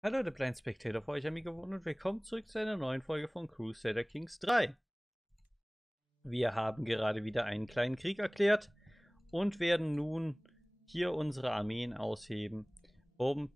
Hallo, der Blind Spectator für euch, Amigo, und willkommen zurück zu einer neuen Folge von Crusader Kings 3. Wir haben gerade wieder einen kleinen Krieg erklärt und werden nun hier unsere Armeen ausheben, um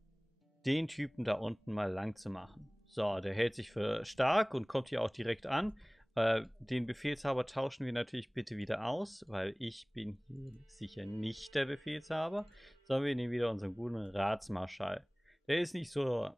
den Typen da unten mal lang zu machen. So, der hält sich für stark und kommt hier auch direkt an. Äh, den Befehlshaber tauschen wir natürlich bitte wieder aus, weil ich bin hier sicher nicht der Befehlshaber, sondern wir nehmen wieder unseren guten Ratsmarschall. Der ist nicht so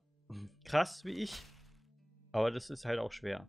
krass wie ich, aber das ist halt auch schwer.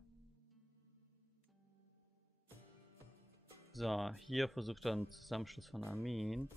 So, hier versucht er einen Zusammenschluss von Armeen.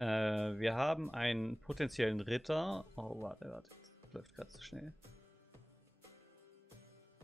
Äh, wir haben einen potenziellen Ritter. Oh, warte, warte. Das läuft gerade zu schnell.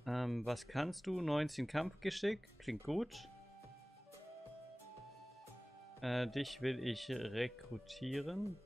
Ähm, was kannst du? 19 Kampfgeschick. Klingt gut. Äh, dich will ich rekrutieren.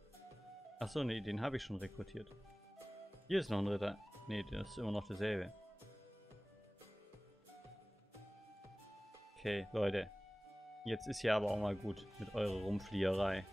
Achso, nee, den habe ich schon rekrutiert. Hier ist noch ein Ritter. Nee, das ist immer noch derselbe. Okay, Leute. Jetzt ist ja aber auch mal gut mit eurer Rumfliegerei.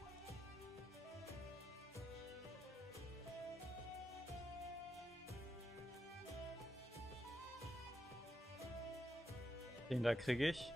Den da kriege ich.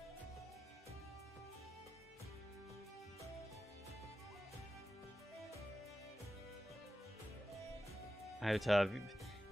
Alter,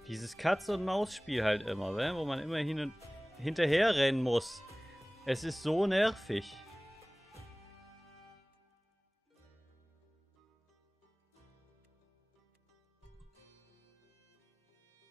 dieses Katze- und Maus-Spiel halt immer, wo man immer hin und hinterher rennen muss. Es ist so nervig.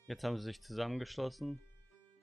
Jetzt haben sie sich zusammengeschlossen.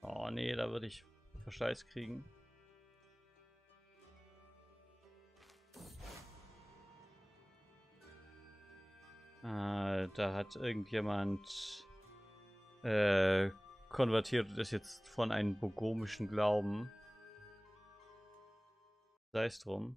Oh nee, da würde ich Verschleiß kriegen. Äh, da hat irgendjemand äh, konvertiert das jetzt von einem bogomischen Glauben. Sei es drum.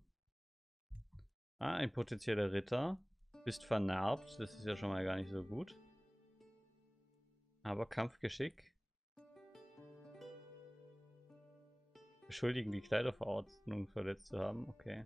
Ah, ein potenzieller Ritter. Bist vernarbt. Das ist ja schon mal gar nicht so gut. Aber Kampfgeschick. Beschuldigen die Kleiderverordnung verletzt zu haben. Okay.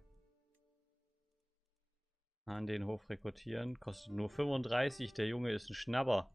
An den Hof rekrutieren. Kostet nur 35. Der Junge ist ein Schnapper.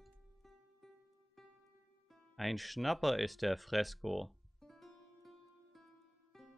Ein Schnapper ist der Fresco.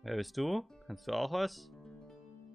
Wer bist du? Kannst du auch was?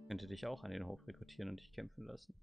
könnte dich auch an den Hof rekrutieren und dich kämpfen lassen.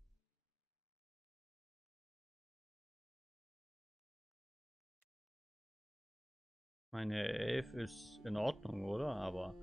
Meine Elf ist in Ordnung, oder? Aber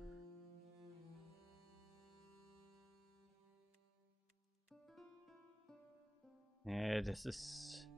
Nee, das ist.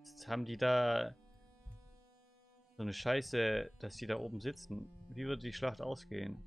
Jetzt haben die da so eine Scheiße, dass die da oben sitzen. Wie wird die Schlacht ausgehen?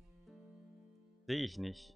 Sehe ich nicht.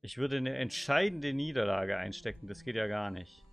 Ich würde eine entscheidende Niederlage einstecken. Das geht ja gar nicht.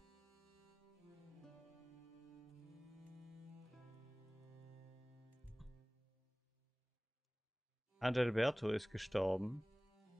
Adalberto ist gestorben.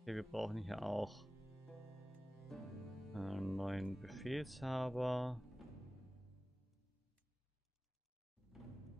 Okay, wir brauchen hier auch neuen Befehlshaber.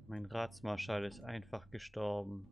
Mein Ratsmarschall ist einfach gestorben.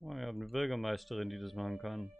Oh, ich habe eine Bürgermeisterin, die das machen kann.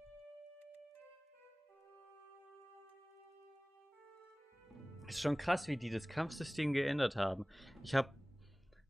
Ist schon krass, wie die das Kampfsystem geändert haben. Ich habe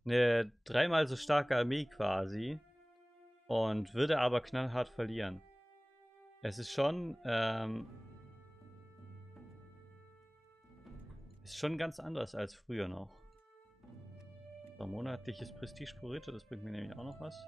eine dreimal so starke Armee quasi und würde aber knallhart verlieren. Es ist schon ähm, Ist schon ganz anders als früher noch. So, monatliches Prestige pro Ritter, das bringt mir nämlich auch noch was.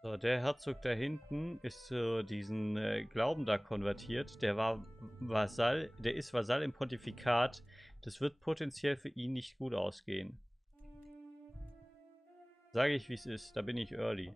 So, der Herzog da hinten ist zu diesen äh, Glauben da konvertiert. Der war Vasall, der ist Vasall im Pontifikat. Das wird potenziell für ihn nicht gut ausgehen. Sage ich, wie es ist. Da bin ich early.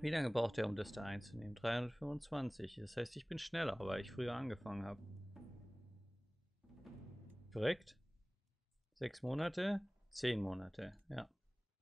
Wie lange braucht er, um das da einzunehmen? 325. Das heißt, ich bin schneller, weil ich früher angefangen habe. Korrekt? Sechs Monate? Zehn Monate, ja.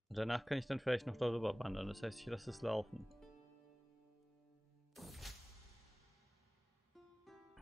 Und danach kann ich dann vielleicht noch darüber wandern. Das heißt, ich lasse es laufen.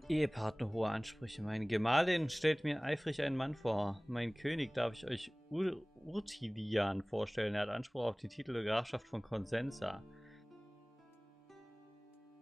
Ehepartner hohe Ansprüche. Meine Gemahlin stellt mir eifrig einen Mann vor. Mein König darf ich euch Ur Urtilian vorstellen. Er hat Anspruch auf die Titel der Grafschaft von Consensa.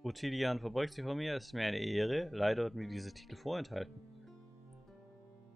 Urtilian verbeugt sich vor mir. Es ist mir eine Ehre. Leider wird mir diese Titel vorenthalten.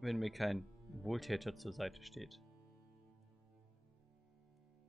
Wenn mir kein Wohltäter zur Seite steht.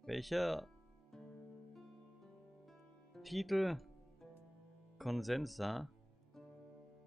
Welcher Titel Consensa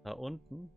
da unten.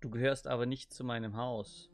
Du gehörst aber nicht zu meinem Haus.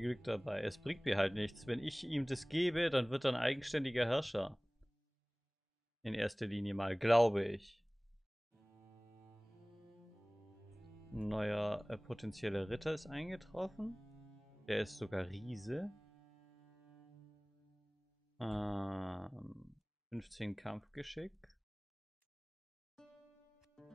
Glück dabei. Es bringt mir halt nichts. Wenn ich ihm das gebe, dann wird er ein eigenständiger Herrscher. In erster Linie mal, glaube ich. Ein neuer äh, potenzieller Ritter ist eingetroffen. Der ist sogar Riese. Ähm, 15 Kampfgeschick.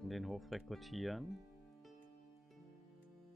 In den Hof rekrutieren.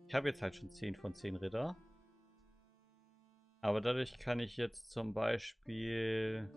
Ich habe jetzt halt schon 10 von 10 Ritter. Aber dadurch kann ich jetzt zum Beispiel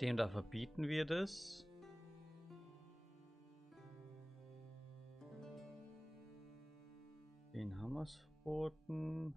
dem da verbieten wir das. Den haben wir es verboten.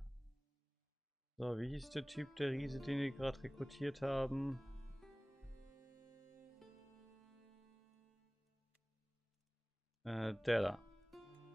So, wie hieß der Typ, der Riese, den wir gerade rekrutiert haben? Äh, der da.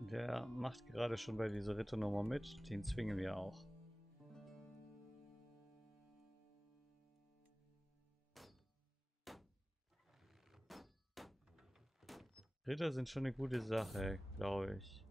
Der macht gerade schon bei dieser Ritternummer mit. Den zwingen wir auch. Ritter sind schon eine gute Sache, glaube ich.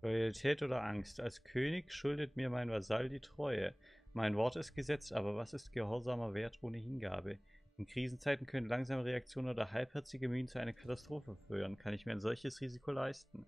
Loyalität oder Angst? Als König schuldet mir mein Vasall die Treue. Mein Wort ist gesetzt, aber was ist gehorsamer Wert ohne Hingabe? In Krisenzeiten können langsame Reaktionen oder halbherzige Mühen zu einer Katastrophe führen. Kann ich mir ein solches Risiko leisten?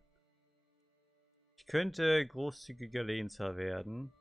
Ich könnte großzügiger Lehnsherr werden.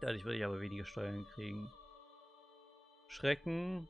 Dadurch würde ich aber weniger Steuern kriegen. Schrecken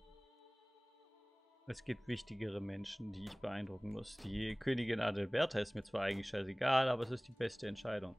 es gibt wichtigere Menschen, die ich beeindrucken muss. Die Königin Adelberta ist mir zwar eigentlich scheißegal, aber es ist die beste Entscheidung.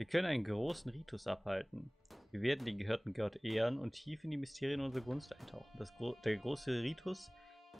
Wir können einen großen Ritus abhalten. Wir werden den gehörten Gott ehren und tief in die Mysterien unserer Gunst eintauchen. Gro der große Ritus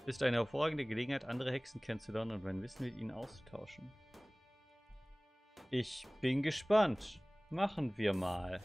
ist eine hervorragende Gelegenheit, andere Hexen kennenzulernen und mein Wissen mit ihnen auszutauschen. Ich bin gespannt. Machen wir mal.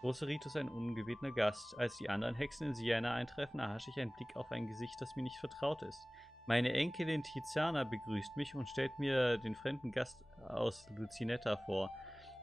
Großer Ritus ein ungebetener Gast. Als die anderen Hexen in Siena eintreffen, erhasche ich einen Blick auf ein Gesicht, das mir nicht vertraut ist. Meine Enkelin Tiziana begrüßt mich und stellt mir den fremden Gast aus Lucinetta vor.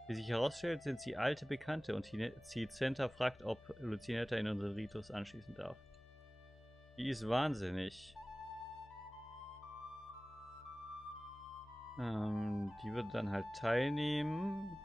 Wie sich herausstellt, sind sie alte Bekannte und Tizenta fragt, ob Lucinetta in unseren Ritus anschließen darf. Die ist wahnsinnig. Ähm, die wird dann halt teilnehmen.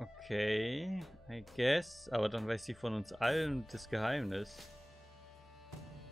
Okay, I guess. Aber dann weiß sie von uns allen das Geheimnis.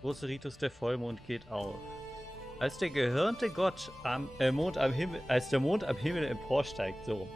Große Ritus der Vollmond geht auf. Als der gehörnte Gott am äh, Mond am Himmel, als der Mond am Himmel emporsteigt, so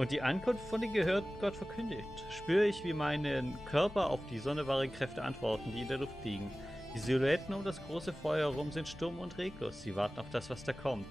und die Ankunft von dem gehörten Gott verkündigt, spüre ich, wie meinen Körper auf die sonderbaren Kräfte antworten, die in der Luft liegen. Die Silhouetten um das große Feuer herum sind stumm und reglos. Sie warten auf das, was da kommt.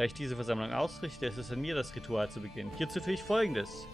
Da ich diese Versammlung ausrichte, ist es an mir, das Ritual zu beginnen. Hierzu tue ich folgendes.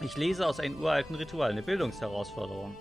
Ich lese aus einem uralten Ritual, eine Bildungsherausforderung.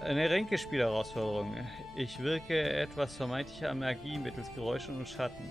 Eine Ränkespielherausforderung. Ich wirke etwas vermeintlicher Magie mittels Geräuschen und Schatten.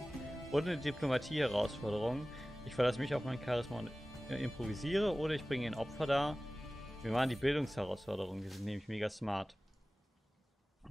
Und eine Diplomatie-Herausforderung. Ich verlasse mich auf mein Charisma und improvisiere oder ich bringe ein Opfer dar. Wir machen die Bildungsherausforderung, die sind nämlich mega smart.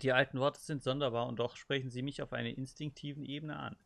Die alten Worte sind sonderbar und doch sprechen sie mich auf einer instinktiven Ebene an.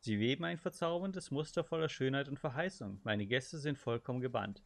Sie weben ein verzauberndes Muster voller Schönheit und Verheißung. Meine Gäste sind vollkommen gebannt.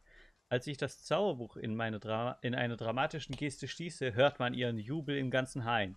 Als ich das Zauberbuch in, in einer dramatischen Geste schließe, hört man ihren Jubel im ganzen Hain.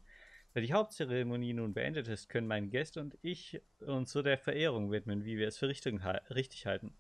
Da die Hauptzeremonie nun beendet ist, können meine Gäste und ich uns so der Verehrung widmen, wie wir es für richtig halten.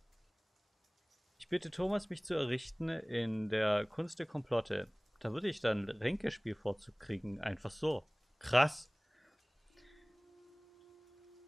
Ich bitte Thomas, mich zu errichten in der Kunst der Komplotte. Da würde ich dann Ränkespiel vorzukriegen. Einfach so. Krass.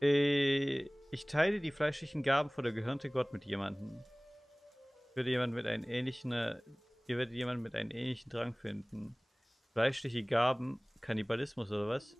Äh, ich teile die fleischlichen Gaben vor der gehörnte Gott mit jemandem. Würde jemand mit einem ähnlichen, ihr werdet jemanden mit einem ähnlichen Drang finden. Fleischliche Gaben, Kannibalismus oder was?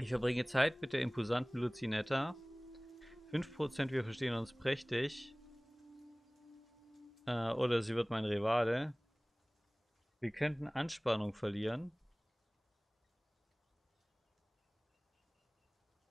Ich verbringe Zeit mit der imposanten Lucinetta. 5% wir verstehen uns prächtig. Äh, oder sie wird mein Rivale. Wir könnten Anspannung verlieren.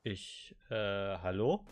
Ich, äh, hallo?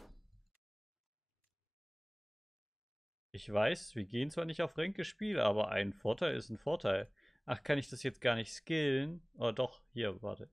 Ich weiß, wir gehen zwar nicht auf Ränkespiel, aber ein Vorteil ist ein Vorteil. Ach, kann ich das jetzt gar nicht skillen? Oh, doch, hier, warte.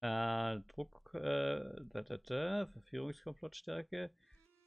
Äh, Druck, äh, da, da, da, Verführungskomplottstärke.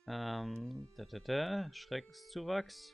Ähm, da, da, da, Schreckenszuwachs.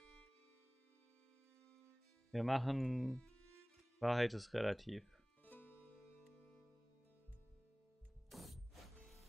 Wir machen Wahrheit ist relativ.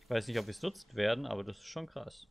Ich weiß nicht, ob wir es nutzt werden, aber das ist schon krass.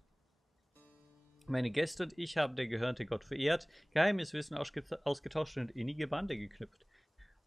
Meine Gäste und ich haben den gehörnte Gott verehrt, geheimes Wissen ausgetauscht und innige Bande geknüpft.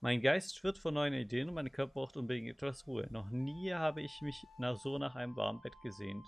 Mein Geist schwirrt vor neuen Ideen und mein Körper braucht unbedingt etwas Ruhe. Noch nie habe ich mich nach so nach einem warmen Bett gesehnt.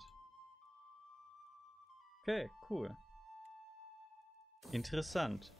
Okay, cool. Interessant.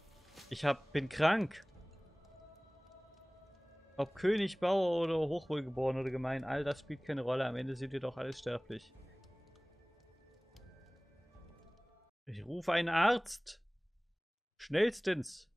Ich hab, bin krank. Ob König, Bauer oder Hochwohlgeboren oder gemein, all das spielt keine Rolle. Am Ende sind wir doch alles sterblich. Ich rufe einen Arzt. Schnellstens.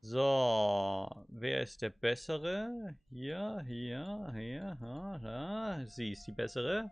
So, wer ist der Bessere? Hier, hier, hier, da, da. Sie ist die Bessere.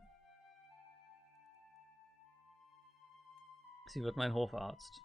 Sie wird mein Hofarzt.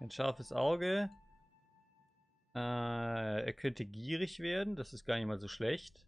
Ein scharfes Auge. Äh, er könnte gierig werden, das ist gar nicht mal so schlecht.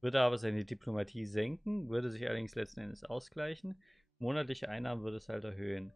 Würde aber seine Diplomatie senken, würde sich allerdings letzten Endes ausgleichen. Monatliche Einnahmen würde es halt erhöhen.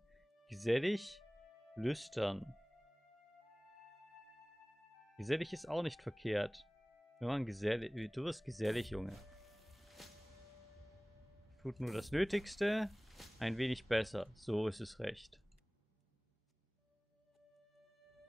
Gesellig, lüstern. Gesellig ist auch nicht verkehrt. Wir machen gesellig. Du wirst gesellig, Junge. Tut nur das Nötigste. Ein wenig besser. So ist es recht.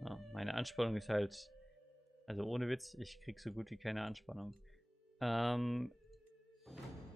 Ja, meine Anspannung ist halt... Also ohne Witz, ich krieg so gut wie keine Anspannung. Ähm,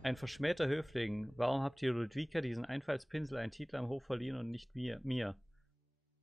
ein verschmähter Höfling. Warum habt ihr Ludwika diesen Einfallspinsel einen Titel am Hof verliehen und nicht mir? mir?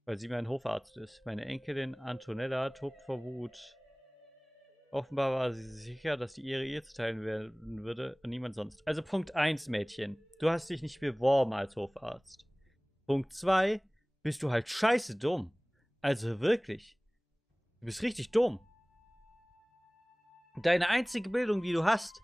Weil sie mein Hofarzt ist. Meine Enkelin Antonella tobt vor Wut. Offenbar war sie sicher, dass die Ehre ihr zuteilen werden würde und niemand sonst. Also Punkt 1, Mädchen. Du hast dich nicht beworben als Hofarzt. Punkt 2, bist du halt scheiße dumm. Also wirklich. Du bist richtig dumm. Deine einzige Bildung, die du hast,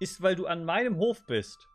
ist, weil du an meinem Hof bist.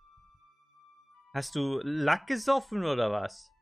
Hast du Lack gesoffen oder was?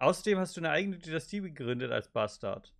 Außerdem hast du eine eigene Dynastie gegründet als Bastard.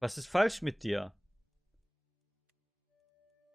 Was ist falsch mit dir?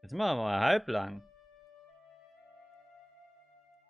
Jetzt machen wir mal halblang.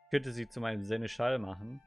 Ich könnte sie zu meinem Seneschall machen.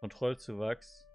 Kontrollzuwachs.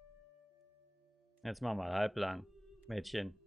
Jetzt machen wir halblang. Mädchen.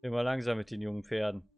Immer langsam mit den jungen Pferden.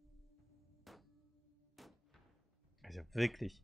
Also wirklich.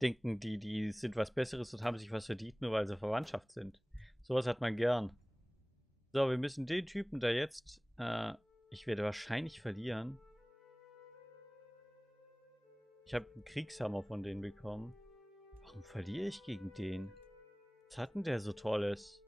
Denken die, die sind was Besseres und haben sich was verdient, nur weil sie Verwandtschaft sind. Sowas hat man gern. So, wir müssen den Typen da jetzt äh, ich werde wahrscheinlich verlieren. Ich habe einen Kriegshammer von denen bekommen. Warum verliere ich gegen den? Was hat denn der so Tolles?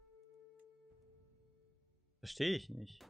Verstehe ich nicht.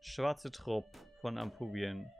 Schwarze Trupp von Ampubien.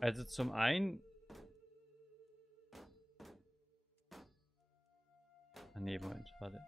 Also zum einen Ah, nee, Moment, warte.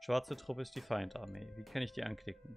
Schwarze Truppe ist die Feindarmee. Wie kann ich die anklicken?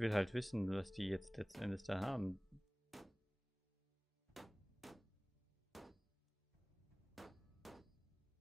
Will halt wissen, was die jetzt letzten Endes da haben.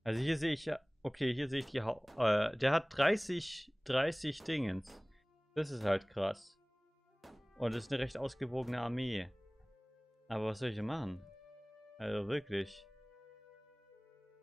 Also hier sehe ich ja, okay, hier sehe ich die, ha äh, der hat 30, 30 Dingens. Das ist halt krass. Und das ist eine recht ausgewogene Armee. Aber was soll ich denn machen? Also wirklich.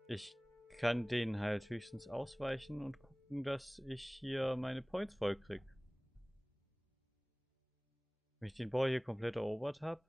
Ich kann den halt höchstens ausweichen und gucken, dass ich hier meine Points voll krieg. Wenn ich den Bau hier komplett erobert habe.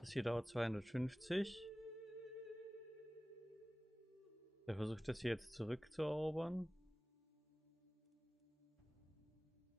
Das hier dauert 250. Der versucht das hier jetzt zurückzuerobern.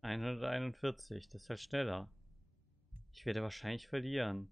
141, das ist halt schneller. Ich werde wahrscheinlich verlieren.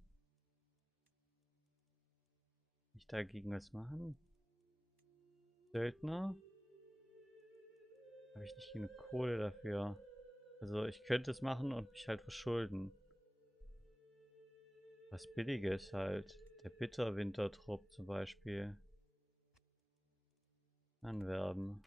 Kann ich dagegen was machen? Söldner? Habe ich nicht genug Kohle dafür. Also ich könnte es machen und mich halt verschulden. Was Billiges halt. Der Bitterwintertrupp zum Beispiel. Anwerben.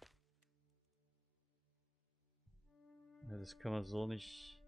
Das kann man so nicht...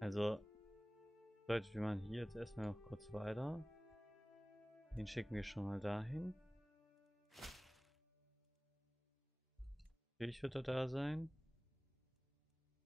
Also, Leute, wir machen hier jetzt erstmal noch kurz weiter. Den schicken wir schon mal dahin. Natürlich wird er da sein.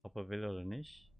Ob er will oder nicht.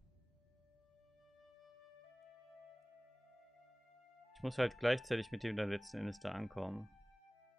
Ich muss halt gleichzeitig mit dem dann letzten Endes da ankommen.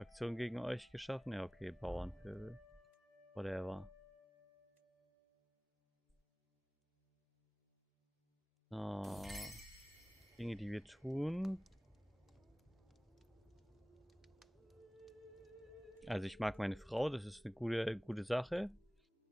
Aktion gegen euch geschaffen? Ja, okay, Bauernvögel. Whatever. So. Dinge, die wir tun. Also ich mag meine Frau, das ist eine gute, gute Sache.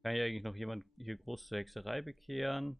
Kann ja eigentlich noch jemand hier groß zur Hexerei bekehren?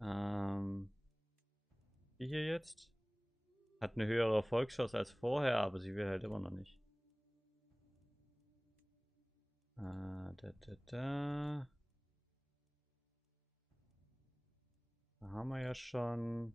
Ähm, die hier jetzt? Hat eine höhere Erfolgschance als vorher, aber sie will halt immer noch nicht. Äh, da, da, da. Da haben wir ja schon.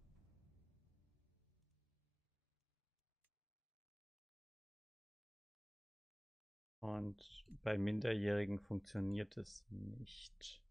Und bei Minderjährigen funktioniert es nicht.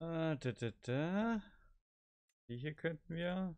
Äh, da, da, da. Die hier könnten wir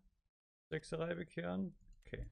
Sechserei bekehren. Okay.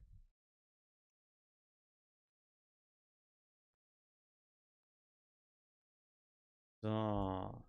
So.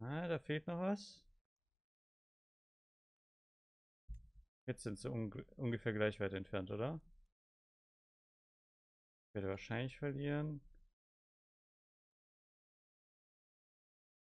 Ah, da fehlt noch was. Jetzt sind sie un ungefähr gleich weit entfernt, oder? Ich werde wahrscheinlich verlieren.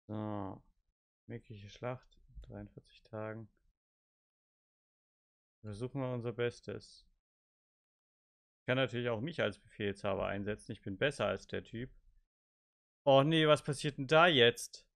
So. Mögliche Schlacht. 43 Tagen. Versuchen wir unser Bestes. Ich kann natürlich auch mich als Befehlshaber einsetzen. Ich bin besser als der Typ. Oh nee, was passiert denn da jetzt?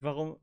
Warum?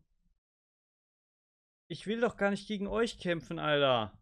Ich will doch gar nicht gegen euch kämpfen, Alter.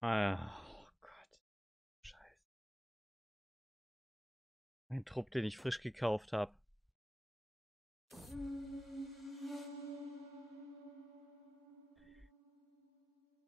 Ah, oh Gott. Scheiße. Ein Trupp, den ich frisch gekauft habe.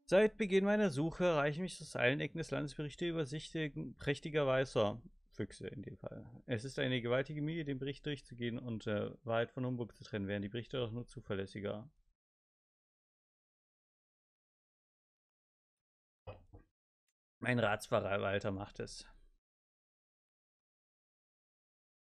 Seit Beginn meiner Suche erreichen mich aus allen Ecken des Landes Berichte über Sichtigen prächtiger Weißer. Füchse in dem Fall. Es ist eine gewaltige Mühe, den Bericht durchzugehen und äh, Wahrheit von Humbug zu trennen, wären die Berichte doch nur zuverlässiger. Mein Ratsverwalter macht es.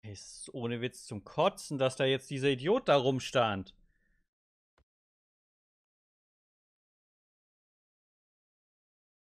Es ist ohne Witz zum Kotzen, dass da jetzt dieser Idiot da rumstand.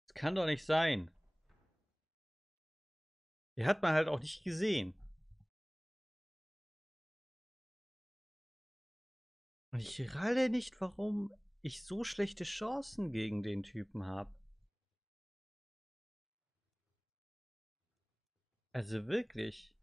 Das kann doch nicht sein. Die hat man halt auch nicht gesehen. Und ich ralle nicht, warum ich so schlechte Chancen gegen den Typen habe. Also wirklich.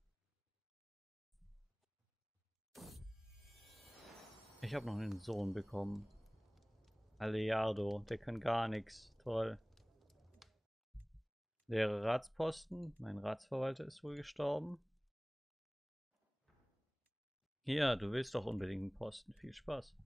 Ich habe noch einen Sohn bekommen. Aleardo, der kann gar nichts. Toll. Leere Ratsposten. Mein Ratsverwalter ist wohl gestorben. Ja, du willst doch unbedingt einen Posten. Viel Spaß.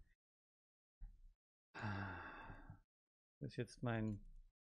Das ist jetzt mein...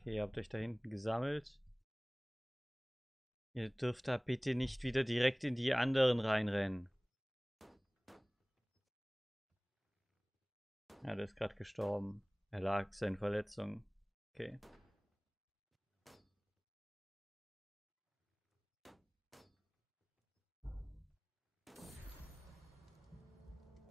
Okay, ihr habt euch da hinten gesammelt. Ihr dürft da bitte nicht wieder direkt in die anderen reinrennen. Ja, der ist gerade gestorben. Er lag seinen Verletzungen. Okay.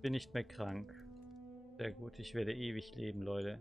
Bin nicht mehr krank. Sehr gut, ich werde ewig leben, Leute.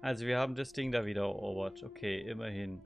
Also wir haben das Ding da wieder erobert. Okay, immerhin.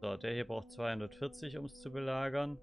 So, der hier braucht 240, um es zu belagern.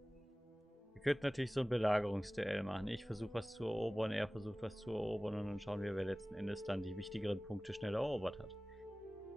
Wir könnten natürlich so ein Belagerungsduell machen. Ich versuche was zu erobern, er versucht was zu erobern und dann schauen wir, wer letzten Endes dann die wichtigeren Punkte schneller erobert hat.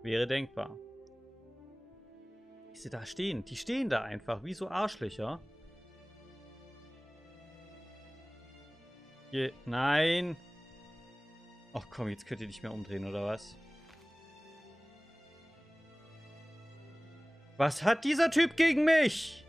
Wäre denkbar. Wie sie da stehen. Die stehen da einfach, wie so Arschlöcher. Hier, nein. Ach komm, jetzt könnt ihr nicht mehr umdrehen, oder was? Was hat dieser Typ gegen mich?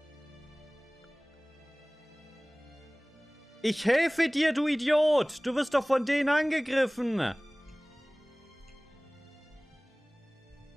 Ich helfe dir, du Idiot! Du wirst doch von denen angegriffen!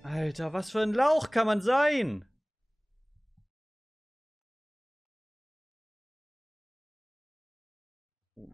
Alter, was für ein Lauch kann man sein?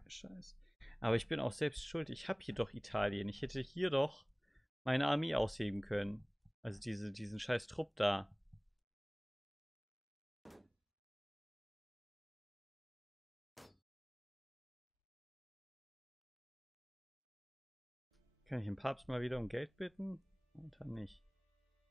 Scheiß. Aber ich bin auch selbst schuld. Ich habe hier doch Italien. Ich hätte hier doch meine Armee ausheben können. Also diese, diesen scheiß Trupp da. Kann ich den Papst mal wieder um Geld bitten? Und dann nicht.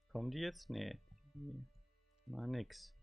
Kommen die jetzt? Nee. Die nix.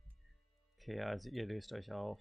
Okay, also ihr löst euch auf.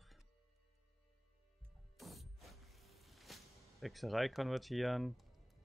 Hexerei konvertieren.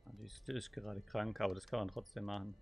Ah, die ist, die ist gerade krank, aber das kann man trotzdem machen.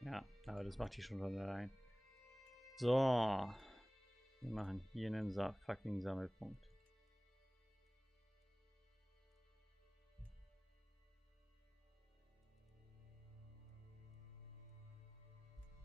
Ja, aber das macht die schon von allein. So. Wir machen hier einen Sa fucking Sammelpunkt.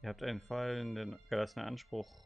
Ihr habt einen fallenden gelassenen Anspruch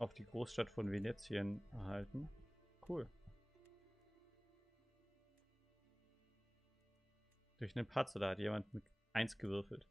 auf die Großstadt von Venetien erhalten. Cool. Durch einen Patzer, da hat jemand mit 1 gewürfelt.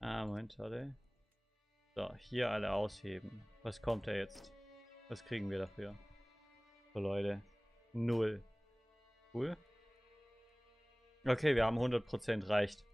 Ah, Moment, warte. So, hier alle ausheben. Was kommt da jetzt? Was kriegen wir dafür? So, Leute. Null. Cool. Okay, wir haben 100% reicht.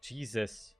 Jesus.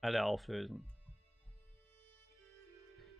Alle auflösen.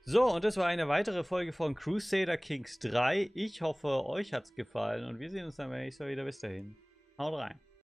So, und das war eine weitere Folge von Crusader Kings 3. Ich hoffe, euch hat es gefallen und wir sehen uns dann beim nächsten Mal wieder. Bis dahin. Haut rein.